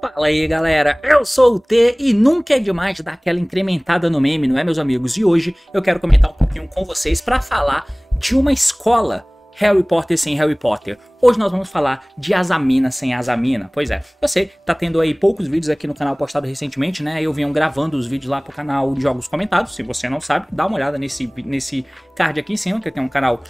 Fala aí galera, eu sou o T e nunca é demais dar aquela incrementada no meme, não é meus amigos? E hoje eu quero comentar um pouquinho com vocês para falar de uma escola Harry Potter sem Harry Potter. Hoje nós vamos falar de Azamina sem Azamina. Pois é, eu sei, tá tendo aí poucos vídeos aqui no canal postado recentemente, né? Eu venho gravando os vídeos lá pro canal de Jogos Comentados. Se você não sabe, dá uma olhada nesse, nesse card aqui em cima, que tem um canal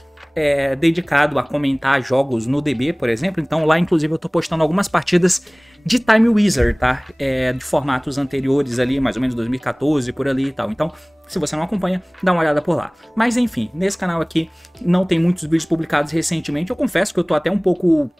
é, dedicado a comentar jogos no DB, por exemplo. Então lá, inclusive, eu tô postando algumas partidas de Time Wizard, tá? É, de formatos anteriores ali, mais ou menos 2014, por ali e tal. Então, se você não acompanha, dá uma olhada por lá. Mas enfim, nesse canal aqui não tem muitos vídeos publicados recentemente. Eu confesso que eu tô até um pouco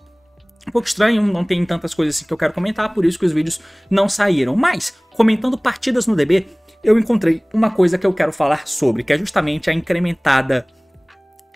um pouco estranho, não tem tantas coisas assim que eu quero comentar, por isso que os vídeos não saíram. Mas, comentando partidas no DB, eu encontrei uma coisa que eu quero falar sobre, que é justamente a incrementada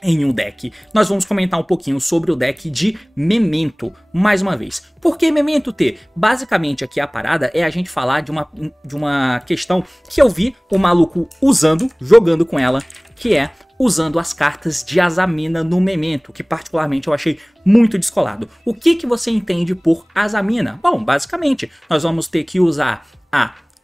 em um deck. Nós vamos comentar um pouquinho sobre o deck de Memento, mais uma vez. Por que Memento T? Basicamente aqui a parada é a gente falar de uma, de uma questão que eu vi o maluco usando, jogando com ela, que é usando as cartas de Azamina no Memento, que particularmente eu achei muito descolado. O que, que você entende por Azamina? Bom, basicamente, nós vamos ter que usar a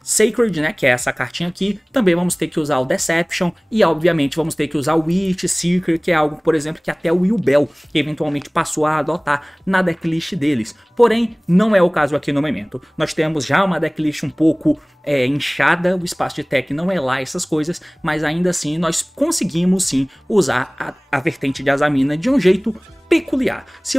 Sacred, né, que é essa cartinha aqui, também vamos ter que usar o Deception e obviamente vamos ter que usar o Witch, Seeker, que é algo, por exemplo, que até o Will Bell eventualmente passou a adotar na decklist deles. Porém, não é o caso aqui no momento. Nós temos já uma decklist um pouco é, inchada, o espaço de tech não é lá essas coisas, mas ainda assim nós conseguimos sim usar a, a vertente de Azamina de um jeito peculiar. Se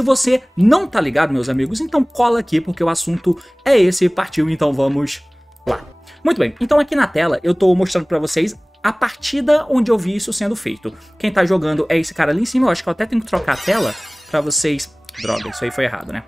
você não tá ligado, meus amigos, então cola aqui porque o assunto é esse, partiu, então vamos lá. Muito bem, então aqui na tela eu tô mostrando para vocês a partida onde eu vi isso sendo feito. Quem tá jogando é esse cara ali em cima, eu acho que eu até tenho que trocar a tela para vocês... Droga, isso aí foi errado, né?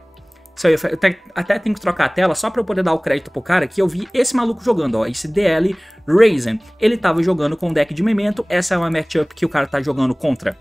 Isso aí, eu até, até tenho que trocar a tela só para eu poder dar o crédito pro cara que eu vi esse maluco jogando, ó, esse DL Raisin. Ele tava jogando com o deck de Memento, essa é uma matchup que o cara tá jogando contra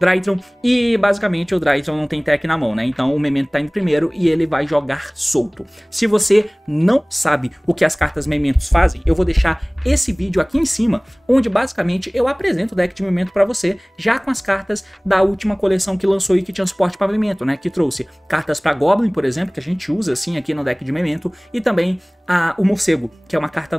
Drytron, e basicamente o Drytron não tem tech na mão, né? Então o Memento tá indo primeiro e ele vai jogar solto. Se você não sabe o que as cartas Mementos fazem, eu vou deixar esse vídeo aqui em cima, onde basicamente eu apresento o deck de Memento para você, já com as cartas da última coleção que lançou e que tinha suporte para Memento, né? Que trouxe cartas para Goblin, por exemplo, que a gente usa assim aqui no deck de Memento, e também a, o Morcego, que é uma carta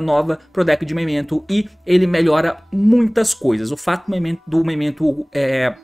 nova pro deck de Memento, e ele melhora muitas coisas. O fato do Memento, do Memento é,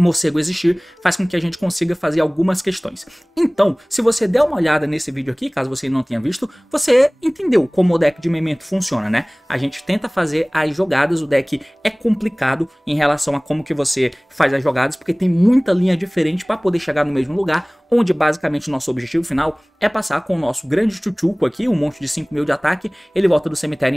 morcego existir, faz com que a gente consiga fazer algumas questões. Então, se você der uma olhada nesse vídeo aqui, caso você não tenha visto, você entendeu como o deck de Memento funciona, né? A gente tenta fazer as jogadas, o deck é complicado em relação a como que você faz as jogadas, porque tem muita linha diferente para poder chegar no mesmo lugar, onde basicamente o nosso objetivo final é passar com o nosso grande chuchuco aqui, um monte de 5 mil de ataque, ele volta do cemitério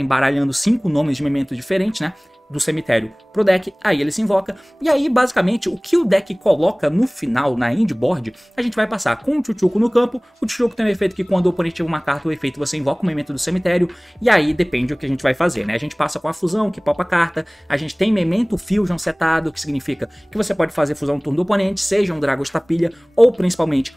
embaralhando cinco nomes de Memento diferentes, né? Do cemitério pro deck, aí ele se invoca, e aí basicamente o que o deck coloca no final, na end board, a gente vai passar com o Chuchuco no campo, o Chuchuco tem um efeito que quando o oponente tiver uma carta, o efeito você invoca o memento do cemitério, e aí depende do que a gente vai fazer, né? A gente passa com a fusão, que popa a carta, a gente tem memento fusion setado, que significa que você pode fazer fusão no turno do oponente, seja um Dragos Tapilha, ou principalmente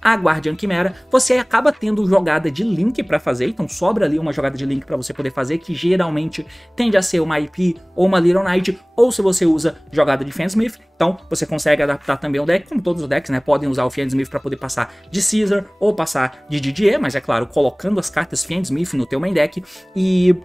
a Guardian Quimera, você acaba tendo jogada de link para fazer, então sobra ali uma jogada de link para você poder fazer, que geralmente tende a ser uma IP ou uma Little Knight, ou se você usa jogada de Fansmith, então você consegue adaptar também o deck, como todos os decks, né? Podem usar o Fansmith para poder passar de Caesar ou passar de Didier, mas é claro, colocando as cartas Fansmith no teu main deck e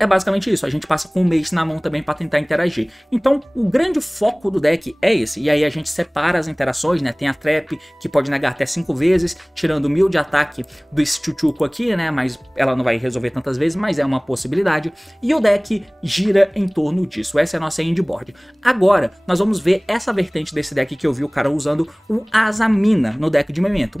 é basicamente isso, a gente passa com o Mace na mão também para tentar interagir. Então, o grande foco do deck é esse, e aí a gente separa as interações, né? Tem a Trap, que pode negar até 5 vezes, tirando mil de ataque do Chuchuco aqui, né? Mas ela não vai resolver tantas vezes, mas é uma possibilidade. E o deck gira em torno disso, essa é a nossa end board. Agora, nós vamos ver essa vertente desse deck que eu vi o cara usando o Azamina no deck de momento.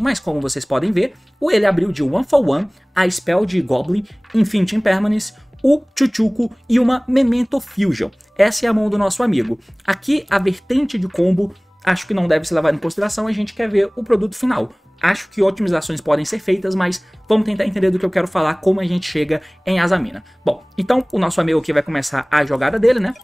Mas como vocês podem ver, o ele abriu de One for One, a Spell de Goblin, Infinite Impermanence, o Chuchuco e uma Memento Fusion. Essa é a mão do nosso amigo. Aqui a vertente de combo acho que não deve ser levada em consideração, a gente quer ver o produto final. Acho que otimizações podem ser feitas, mas vamos tentar entender do que eu quero falar, como a gente chega em Azamina. Bom, então o nosso amigo aqui vai começar a jogada dele, né?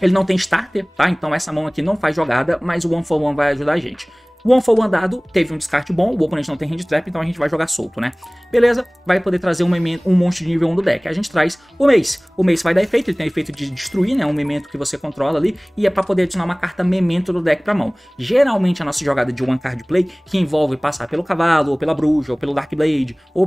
Ele não tem starter, tá? Então essa mão aqui não faz jogada, mas o One for One vai ajudar a gente. O One for One dado teve um descarte bom, o oponente não tem hand trap, então a gente vai jogar solto, né? Beleza, vai poder trazer um, um monstro de nível 1 do deck. A gente traz o Mace. O Mace vai dar efeito, ele tem efeito de destruir, né? Um memento que você controla ali, e é para poder adicionar uma carta memento do deck pra mão. Geralmente a nossa jogada de One Card Play, que envolve passar pelo cavalo, ou pela bruxa, ou pelo Dark Blade, ou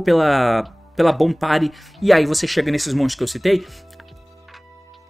pela pela Party, e aí você chega nesses monstros que eu citei,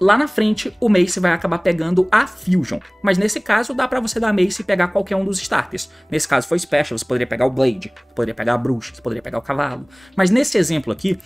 lá na frente o Mace vai acabar pegando a Fusion. Mas nesse caso dá para você dar Mace e pegar qualquer um dos starters. Nesse caso foi Special, você poderia pegar o Blade, poderia pegar a Bruxa, você poderia pegar o Cavalo. Mas nesse exemplo aqui,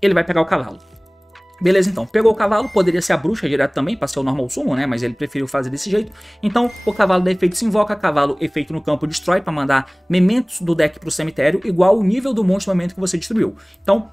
ele vai pegar o Cavalo. Beleza, então. Pegou o cavalo, poderia ser a bruxa direto também, para ser o normal sumo, né? Mas ele preferiu fazer desse jeito. Então, o cavalo da efeito se invoca, cavalo efeito no campo destrói para mandar mementos do deck pro cemitério, igual o nível do monstro momento que você destruiu. Então,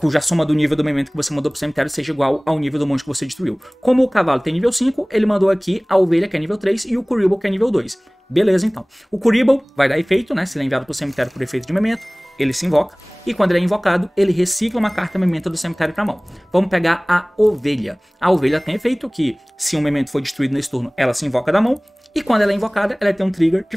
cuja soma do nível do momento que você mandou pro cemitério seja igual ao nível do monstro que você destruiu. Como o cavalo tem nível 5, ele mandou aqui a ovelha, que é nível 3, e o Kuribo, que é nível 2. Beleza, então. O Kuribo vai dar efeito, né? Se ele é enviado pro cemitério por efeito de memento, ele se invoca. E quando ele é invocado, ele recicla uma carta memento do cemitério pra mão. Vamos pegar a ovelha. A ovelha tem efeito que, se um memento for destruído nesse turno, ela se invoca da mão. E quando ela é invocada, ela tem um trigger de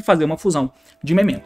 fazer uma fusão de memento.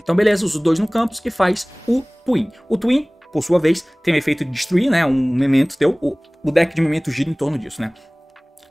Então, beleza, os dois no campus que faz o Twin. O Twin por sua vez, tem o efeito de destruir, né? Um memento teu. O, o deck de memento gira em torno disso, né?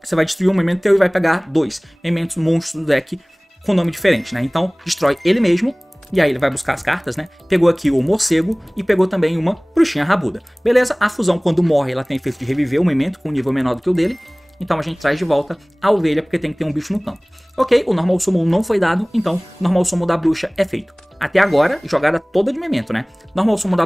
Você vai destruir um memento teu e vai pegar dois mementos monstros do deck com nome diferente, né? Então, destrói ele mesmo. E aí ele vai buscar as cartas, né? Pegou aqui o morcego e pegou também uma bruxinha rabuda. Beleza? A fusão, quando morre, ela tem efeito de reviver o memento com um nível menor do que o dele. Então a gente traz de volta a ovelha porque tem que ter um bicho no campo. Ok, o normal summon não foi dado, então o normal summon da bruxa é feito. Até agora, jogada toda de memento, né? Normal summon da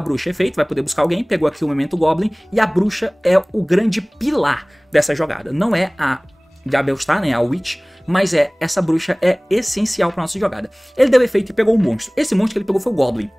bruxa é feito, vai poder buscar alguém, pegou aqui o memento Goblin, e a bruxa é o grande pilar dessa jogada. Não é a Gabelstar, né, a Witch, mas é, essa bruxa é essencial para nossa jogada. Ele deu efeito e pegou um monstro. Esse monstro que ele pegou foi o Goblin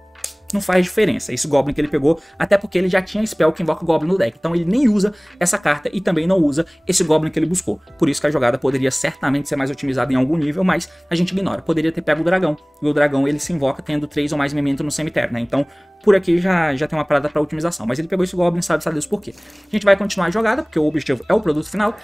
não faz diferença. Esse Goblin que ele pegou, até porque ele já tinha spell que invoca Goblin no deck. Então ele nem usa essa carta e também não usa esse Goblin que ele buscou. Por isso que a jogada poderia certamente ser mais otimizada em algum nível, mas a gente ignora. Poderia ter pego o dragão. E o dragão ele se invoca tendo três ou mais memento no cemitério, né? Então por aqui já, já tem uma parada para otimização. Mas ele pegou esse Goblin, sabe, sabe Deus por quê. A gente vai continuar a jogada, porque o objetivo é o produto final.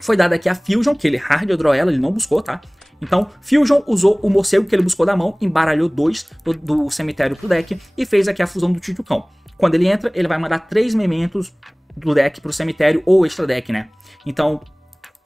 Foi dada aqui a Fusion, que ele hard draw ela, ele não buscou, tá? Então, Fusion usou o morcego que ele buscou da mão, embaralhou dois do, do cemitério pro deck e fez aqui a fusão do Titucão. Quando ele entra, ele vai mandar três mementos do deck pro cemitério ou extra deck, né? Então,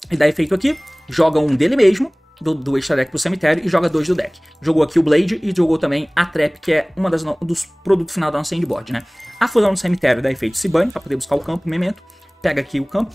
ele dá efeito aqui, joga um dele mesmo, do, do extra deck pro cemitério e joga dois do deck. Jogou aqui o Blade e jogou também a Trap, que é das dos produtos final da nossa endboard, né? A fusão no cemitério dá efeito Sibane, para poder buscar o campo, memento. Pega aqui o campo,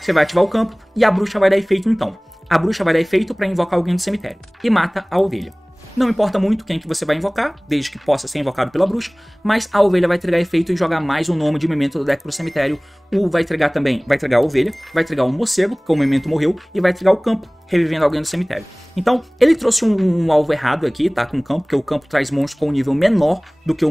você vai ativar o campo e a bruxa vai dar efeito então a bruxa vai dar efeito para invocar alguém do cemitério e mata a ovelha. Não importa muito quem que você vai invocar, desde que possa ser invocado pela bruxa, mas a ovelha vai entregar efeito e jogar mais um nome de memento do deck pro cemitério. O vai entregar também, vai entregar a ovelha, vai entregar o um morcego, porque o memento morreu, e vai entregar o campo, revivendo alguém do cemitério. Então, ele trouxe um, um, alvo errado aqui, tá? Com o campo, porque o campo traz monstros com um nível menor do que o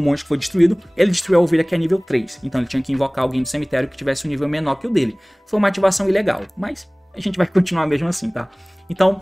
monstro que foi destruído. Ele destruiu a ovelha que é nível 3, então ele tinha que invocar alguém do cemitério que tivesse um nível menor que o dele. Foi uma ativação ilegal, mas a gente vai continuar mesmo assim, tá? Então,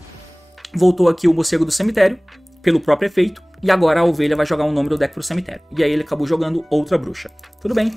voltou aqui o morcego do cemitério, pelo próprio efeito, e agora a ovelha vai jogar um nome do deck pro cemitério. E aí ele acabou jogando outra bruxa. Tudo bem.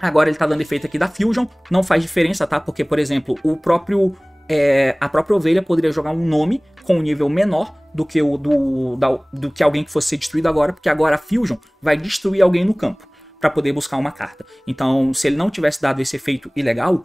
Agora ele tá dando efeito aqui da Fusion, não faz diferença, tá? Porque, por exemplo, o próprio é, a própria ovelha poderia jogar um nome com um nível menor do que o do, da, do que alguém que fosse destruído agora, porque agora a Fusion vai destruir alguém no campo para poder buscar uma carta. Então, se ele não tivesse dado esse efeito ilegal,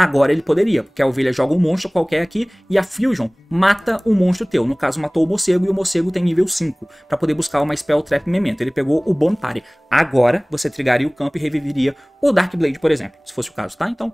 Agora ele poderia, porque a ovelha joga um monstro qualquer aqui e a Fusion mata um monstro teu. No caso, matou o morcego e o morcego tem nível 5 para poder buscar uma Spell Trap Memento. Ele pegou o Bone Party. Agora você trigaria o campo e reviveria o Dark Blade, por exemplo, se fosse o caso, tá? Então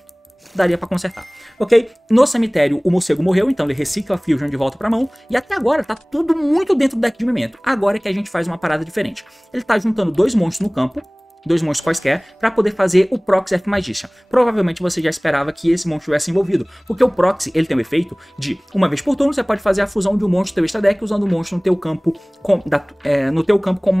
daria para consertar. Ok? No cemitério, o morcego morreu, então ele recicla a Fusion de volta pra mão. E até agora tá tudo muito dentro do deck de memento. Agora é que a gente faz uma parada diferente. Ele tá juntando dois monstros no campo, dois monstros quaisquer, para poder fazer o Proxy F Magician. Provavelmente você já esperava que esse monstro estivesse envolvido, porque o Proxy ele tem o efeito de, uma vez por turno, você pode fazer a fusão de um monstro do teu extra deck usando o monstro no teu campo, com, da, é, no teu campo como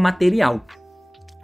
material.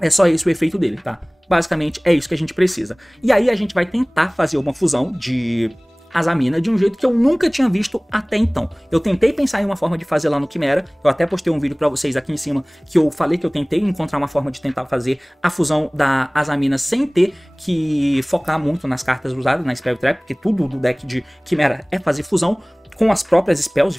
É só esse o efeito dele, tá? Basicamente é isso que a gente precisa. E aí a gente vai tentar fazer uma fusão de Azamina de um jeito que eu nunca tinha visto até então. Eu tentei pensar em uma forma de fazer lá no Quimera, eu até postei um vídeo para vocês aqui em cima que eu falei que eu tentei encontrar uma forma de tentar fazer a fusão da Azamina sem ter que focar muito nas cartas usadas na Spell Trap, porque tudo do deck de Quimera é fazer fusão, com as próprias spells de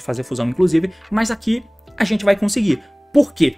fazer fusão inclusive, mas aqui a gente vai conseguir. Por quê?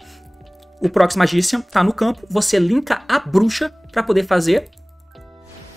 O Prox Magician tá no campo, você linka a bruxa para poder fazer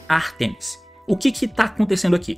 Artemis. O que que tá acontecendo aqui?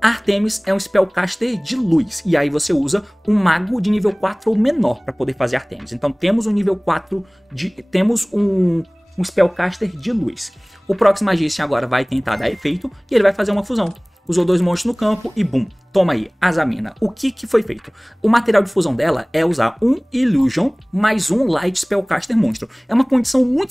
Artemis é um spellcaster de luz, e aí você usa um mago de nível 4 ou menor para poder fazer Artemis. Então temos um nível 4 de temos um um spellcaster de luz. O Prox Magician agora vai tentar dar efeito e ele vai fazer uma fusão usou dois monstros no campo e bum, toma aí, Azamina. O que que foi feito? O material de fusão dela é usar um Illusion mais um Light Spellcaster Monstro. É uma condição muito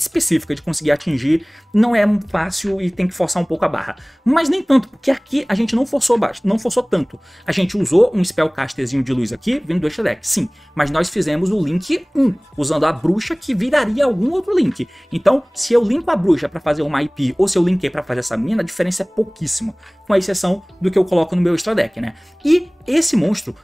específica de conseguir atingir, não é fácil e tem que forçar um pouco a barra. Mas nem tanto, porque aqui a gente não forçou baixo, não forçou tanto. A gente usou um Spellcasterzinho de luz aqui, vindo do extra sim, mas nós fizemos o link 1, usando a bruxa que viraria algum outro link. Então, se eu linko a bruxa para fazer uma IP ou se eu linkei para fazer essa mina, a diferença é pouquíssima, com exceção do que eu coloco no meu extra deck, né? E esse monstro,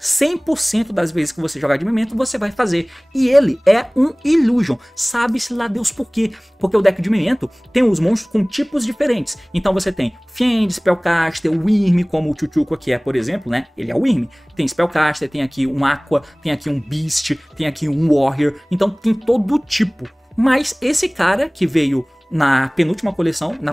100% das vezes que você jogar de memento, você vai fazer. E ele é um Illusion. Sabe-se lá Deus por quê? Porque o deck de memento tem os monstros com tipos diferentes. Então você tem Fiend, Spellcaster, Wyrm, como o Chuchuco aqui é, por exemplo, né? Ele é Wyrm. Tem Spellcaster, tem aqui um Aqua, tem aqui um Beast, tem aqui um Warrior. Então tem todo tipo. Mas esse cara que veio na penúltima coleção, na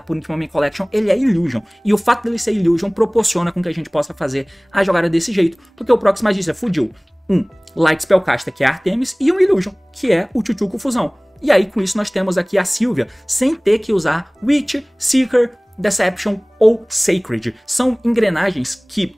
penúltima main collection, ele é Illusion. E o fato dele ser Illusion proporciona com que a gente possa fazer a jogada desse jeito, porque o Prox Magista fugiu um Light Spellcaster, que é Artemis, e um Illusion, que é o Chuchuco Fusão. E aí, com isso, nós temos aqui a Sylvia, sem ter que usar Witch, Seeker, Deception ou Sacred. São engrenagens que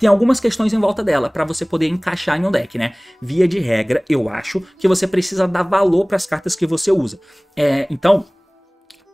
tem algumas questões em volta dela para você poder encaixar em um deck, né? Via de regra, eu acho que você precisa dar valor para as cartas que você usa. É, então,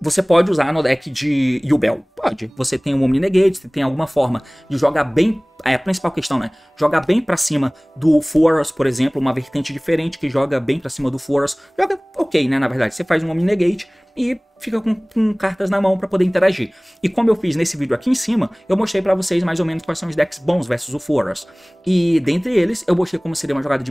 você pode usar no deck de Yubel? Pode. Você tem um Omni Negate, você tem alguma forma de jogar bem. É a principal questão, né? Jogar bem para cima do Forest, por exemplo, uma vertente diferente que joga bem para cima do Forest. Joga ok, né? Na verdade, você faz um Omni Negate e fica com, com cartas na mão para poder interagir. E como eu fiz nesse vídeo aqui em cima, eu mostrei para vocês mais ou menos quais são os decks bons versus o Forest. E dentre eles, eu mostrei como seria uma jogada de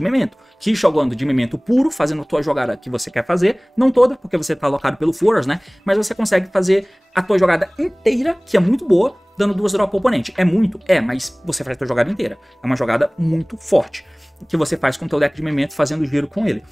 memento, que jogando de memento puro, fazendo a tua jogada que você quer fazer, não toda, porque você tá alocado pelo Forest, né? Mas você consegue fazer a tua jogada inteira, que é muito boa, dando duas drop pro oponente. É muito? É, mas você faz a tua jogada inteira. É uma jogada muito forte, que você faz com o teu deck de memento, fazendo giro com ele.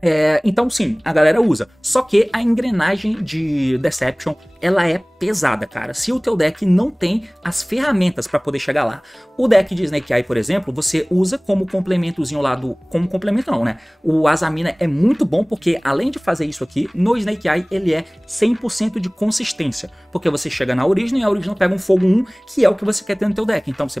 É, então sim, a galera usa. Só que a engrenagem de Deception, ela é pesada, cara. Se o teu deck não tem as ferramentas para poder chegar lá. O deck de Snake Eye, por exemplo, você usa como complementozinho lá do... Como complemento não, né? O Azamina é muito bom porque, além de fazer isso aqui, no Snake Eye ele é 100% de consistência. Porque você chega na origem e a origem pega um fogo 1, que é o que você quer ter no teu deck. Então você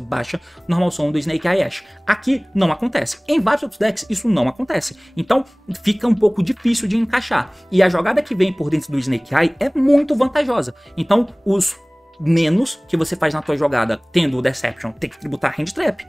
baixa normal som do Snake Eye Ash. Aqui não acontece. Em vários outros decks isso não acontece. Então fica um pouco difícil de encaixar. E a jogada que vem por dentro do Snake Eye é muito vantajosa. Então, os menos que você faz na tua jogada tendo o Deception, tem que tributar Hand Trap.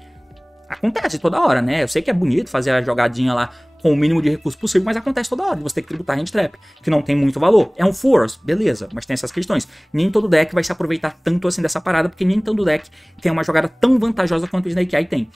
Acontece toda hora, né? Eu sei que é bonito fazer a jogadinha lá com o mínimo de recurso possível, mas acontece toda hora você ter que tributar Hand Trap, que não tem muito valor. É um Force, beleza, mas tem essas questões. Nem todo deck vai se aproveitar tanto assim dessa parada, porque nem todo deck tem uma jogada tão vantajosa quanto o Snake Eye tem.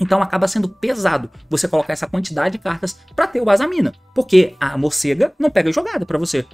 Então acaba sendo pesado você colocar essa quantidade de cartas para ter o Azamina, porque a morcega não pega jogada para você.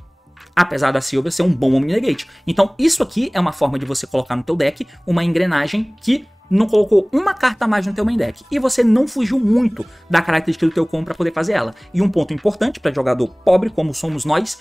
Apesar da Silvia ser um bom Omnigate. Então isso aqui é uma forma de você colocar no teu deck uma engrenagem que não colocou uma carta a mais no teu main deck. E você não fugiu muito da característica do teu combo para poder fazer ela. E um ponto importante para jogador pobre, como somos nós,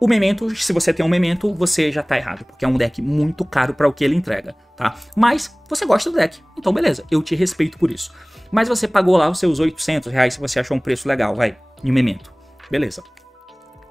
o Memento, se você tem um Memento, você já tá errado, porque é um deck muito caro para o que ele entrega, tá? Mas você gosta do deck, então beleza, eu te respeito por isso. Mas você pagou lá os seus 800 reais se você achou um preço legal, vai, em Memento. Beleza.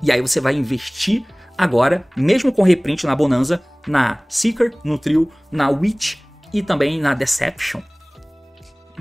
E aí você vai investir agora, mesmo com reprint na Bonanza, na Seeker, no Trio, na Witch e também na Deception.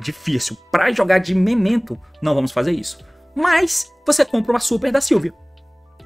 Difícil. Para jogar de Memento, não vamos fazer isso. Mas você compra uma Super da Sylvia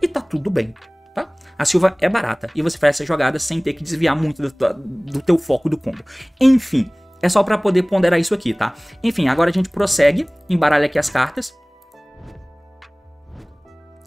e tá tudo bem, tá? A Silva é barata e você faz essa jogada sem ter que desviar muito do, do teu foco do combo. Enfim, é só para poder ponderar isso aqui, tá? Enfim, agora a gente prossegue, embaralha aqui as cartas.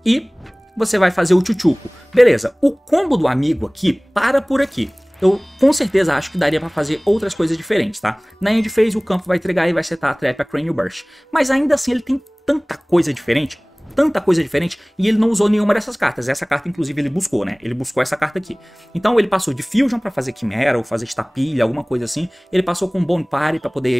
E você vai fazer o tchutchuco. Beleza, o combo do amigo aqui para por aqui. eu com certeza acho que daria para fazer outras coisas diferentes, tá? Na end phase o campo vai entregar e vai setar a trap a Cranial Burst. Mas ainda assim ele tem tanta coisa diferente tanta coisa diferente e ele não usou nenhuma dessas cartas. Essa carta, inclusive, ele buscou, né? Ele buscou essa carta aqui. Então ele passou de Fusion para fazer Quimera ou fazer Estapilha, alguma coisa assim. Ele passou com Party para poder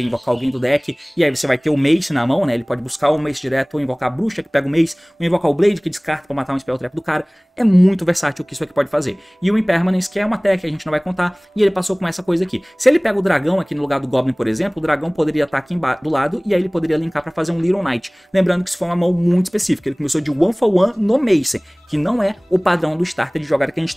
invocar alguém do deck. E aí você vai ter o Mace na mão, né? Ele pode buscar o Mace direto ou invocar a Bruxa que pega o Mace, ou invocar o Blade que descarta para matar um Spell Trap do cara. É muito versátil o que isso aqui pode fazer. E o Impermanence, que é uma tech que a gente não vai contar, e ele passou com essa coisa aqui. Se ele pega o dragão aqui no lugar do Goblin, por exemplo, o dragão poderia estar aqui do lado e aí ele poderia linkar para fazer um Little Knight. Lembrando que isso foi uma mão muito específica. Ele começou de One for One no Mason, que não é o padrão do starter de jogada que a gente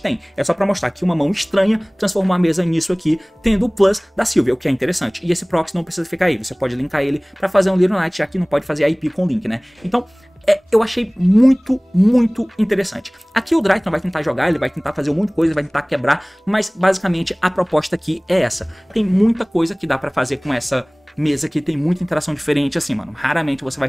tem. É só para mostrar que uma mão estranha transformou a mesa nisso aqui, tendo o plus da Sylvia, o que é interessante. E esse proxy não precisa ficar aí, você pode linkar ele para fazer um Little Knight, já que não pode fazer IP com link, né? Então, é, eu achei muito, muito interessante. Aqui o Drayton vai tentar jogar, ele vai tentar fazer um monte de coisa, vai tentar quebrar, mas basicamente a proposta aqui é essa. Tem muita coisa que dá para fazer com essa mesa que tem muita interação diferente assim, mano. Raramente você vai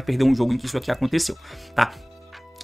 perder um jogo em que isso aqui aconteceu, tá?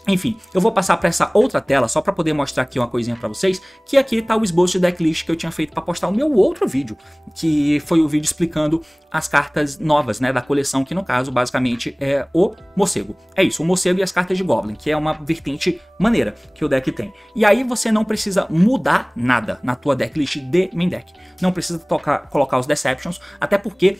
Enfim, eu vou passar para essa outra tela só para poder mostrar aqui uma coisinha para vocês, que aqui está o esboço de decklist que eu tinha feito para postar o meu outro vídeo, que foi o vídeo explicando as cartas novas, né, da coleção, que no caso basicamente é o morcego. É isso, o morcego e as cartas de Goblin, que é uma vertente maneira que o deck tem. E aí você não precisa mudar nada na tua decklist de main deck. Não precisa tocar, colocar os Deceptions, até porque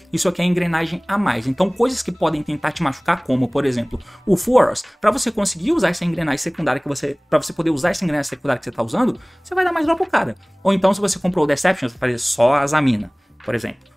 isso aqui é engrenagem a mais. Então coisas que podem tentar te machucar, como por exemplo o Force, para você conseguir usar essa engrenagem secundária que você. para você poder usar essa engrenagem secundária que você tá usando, você vai dar mais drop pro cara. Ou então, se você comprou o Deception, você vai fazer só a Zamina, por exemplo.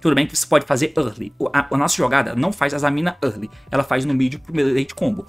Tudo bem que você pode fazer early. A, a nossa jogada não faz a Zamina early. Ela faz no mid pro late combo.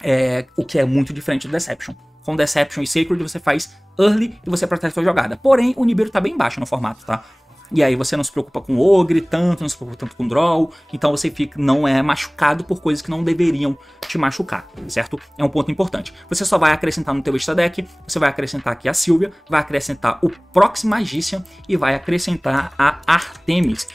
É, o que é muito diferente do Deception. Com Deception e Sacred você faz early e você protege sua jogada. Porém, o Nibiru tá bem baixo no formato, tá? E aí você não se preocupa com ogre tanto, não se preocupa tanto com draw, então você fica, não é machucado por coisas que não deveriam te machucar, certo? É um ponto importante. Você só vai acrescentar no teu extra deck, você vai acrescentar aqui a Sylvia, vai acrescentar o Proxy Magician e vai acrescentar a Artemis,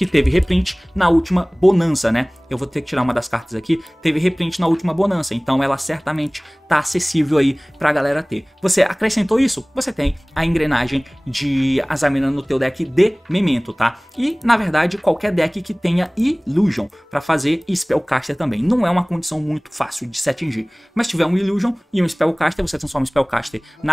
que teve reprint na última Bonança, né? Eu vou ter que tirar uma das cartas aqui. Teve reprint na última Bonança, então ela certamente tá acessível aí pra galera ter. Você acrescentou isso? Você tem a engrenagem de Azamina no teu deck de Memento, tá? E, na verdade, qualquer deck que tenha Illusion para fazer Spellcaster também. Não é uma condição muito fácil de se atingir, mas tiver um Illusion e um Spellcaster, você transforma o Spellcaster na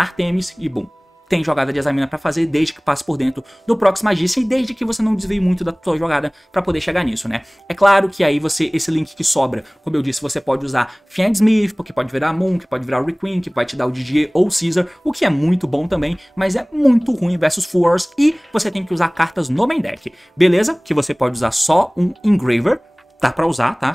Artemis e boom, tem jogada de examina para fazer desde que passe por dentro do Prox Magician e desde que você não desvie muito da sua jogada para poder chegar nisso, né? É claro que aí você, esse link que sobra, como eu disse, você pode usar Fiend Smith, porque pode virar Moon, que pode virar o Queen, que vai te dar o DJ ou Caesar, o que é muito bom também, mas é muito ruim versus Force e você tem que usar cartas no main deck, beleza? Que você pode usar só um Engraver, dá para usar, tá?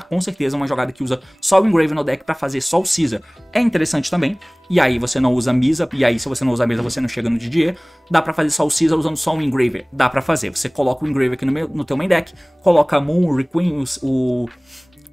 Com certeza uma jogada que usa só o Engrave no deck para fazer só o Caesar é interessante também. E aí você não usa Misa, e aí se você não usa Misa você não chega no Didier. Dá para fazer só o Caesar usando só o Engraver. Dá para fazer. Você coloca o Engraver aqui no, meu, no teu main deck, coloca a Moon, o Requiem, o,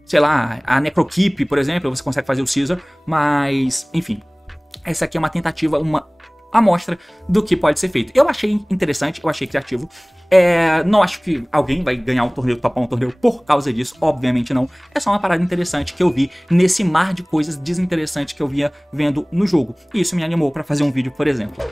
sei lá, a Necrokeep, por exemplo, você consegue fazer o Caesar, mas enfim. Essa aqui é uma tentativa, uma amostra do que pode ser feito. Eu achei interessante, eu achei criativo. É, não acho que alguém vai ganhar um torneio, topar um torneio por causa disso, obviamente não. É só uma parada interessante que eu vi nesse mar de coisas desinteressantes que eu via vendo no jogo. E isso me animou para fazer um vídeo, por exemplo.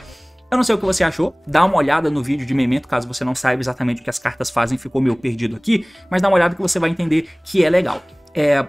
Eu não sei o que você achou, dá uma olhada no vídeo de Memento, caso você não saiba exatamente o que as cartas fazem, ficou meio perdido aqui, mas dá uma olhada que você vai entender que é legal. É,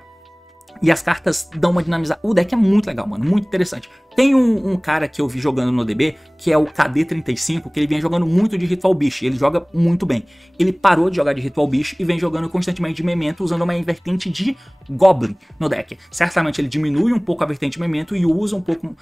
e as cartas dão uma dinamizada. O deck é muito legal, mano. Muito interessante. Tem um, um, cara que eu vi jogando no DB, que é o KD35, que ele vem jogando muito de Ritual Beast. Ele joga muito bem. Ele parou de jogar de Ritual Beast e vem jogando constantemente de Memento, usando uma vertente de Goblin no deck. Certamente ele diminui um pouco a vertente de Memento e usa um pouco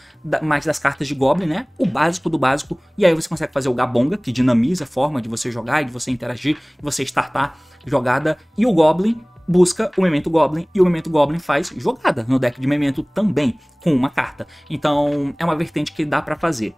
mais das cartas de Goblin, né? O básico do básico. E aí você consegue fazer o Gabonga, que dinamiza a forma de você jogar e de você interagir, de você startar jogada. E o Goblin, busca o Memento Goblin e o Memento Goblin faz jogada no deck de Memento também, com uma carta. Então é uma vertente que dá para fazer.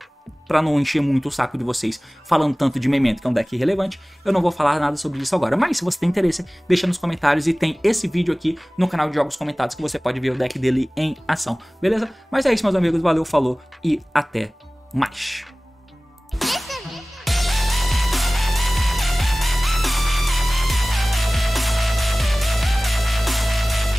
Para não encher muito o saco de vocês falando tanto de Memento, que é um deck irrelevante, eu não vou falar nada sobre isso agora. Mas se você tem interesse, deixa nos comentários e tem esse vídeo aqui no canal de Jogos Comentados que você pode ver o deck dele em ação, beleza? Mas é isso, meus amigos, valeu, falou e até mais.